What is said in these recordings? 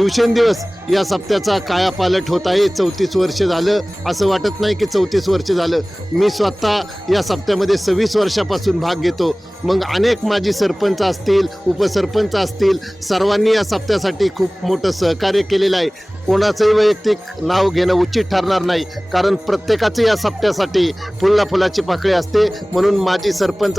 दिवसेंदिवस या सप्त्याचा कायापालट होत आहे. चौतीस वर्ष झालं. असं वाटत नाही की चौतीस वर्ष झालं. मी स्वतः या सप्त्यामध्ये सव्वीस वर्षापासून भाग घेतो. मग अनेक माजी सरपंच असतील उपसरपंच असतील सर्वांनी या सप्त्यासाठी खूप मोठं सहकार्य केलेलं आहे. कोणाचंही वैयक्तिक नाव घेणं उचित ठरणार नाही. कारण प्रत्येकाचं या सप्त्यासाठी फुलला फुलाची पाकळी असते. म्हणून माजी सरपंच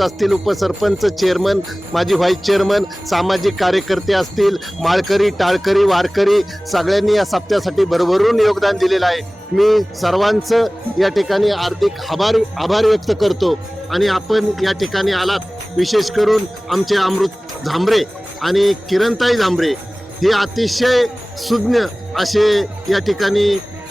असतील उपसरपंच चेअरमन माजी व्हाईस चेअरमन सामाजिक कार्यकर्ते असतील माळकरी टाळकरी वारकरी सगळ्यांनी या सप्त्यासाठी भरभरून योगदान दिलेलं आहे. मी सर्वांचं या ठिकाणी हार्दिक आभार आभार व्यक्त करतो. आणि आपण या ठिकाणी आलात विशेष करून आमचे अमृत झांबरे आणि किरणताई झांबरे. हे अतिशय सुज्ञ असे या ठिकाणी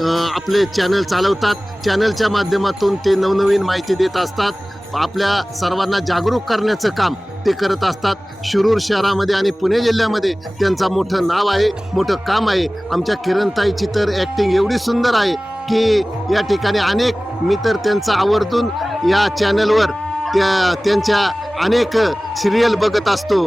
आपले चॅनल चालवतात. चॅनलच्या माध्यमातून ते नवनवीन माहिती देत असतात. आपल्या सर्वांना जागरूक करण्याचं काम ते करत असतात. शिरूर शहरामध्ये आणि पुणे जिल्ह्यामध्ये त्यांचा मोठं नाव आहे मोठं काम आहे. आमच्या किरणताईची तर ॲक्टिंग एवढी सुंदर आहे की या ठिकाणी अनेक मी तर त्यांचं आवर्जून या चॅनलवर त्या त्यांच्या अनेक सिरियल बघत असतो.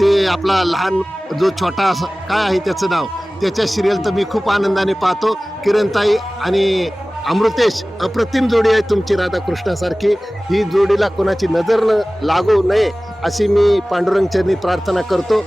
ते आपला लहान जो छोटा काय आहे त्याचं नाव त्याच्या सिरियल तर मी खूप आनंदाने पाहतो. किरणताई आणि अमृतेश अप्रतिम जोडी आहे तुमची राधाकृष्णासारखी. ही जोडीला कोणाची नजर न लागू नये अशी मी पांडुरंग चरणी प्रार्थना करतो.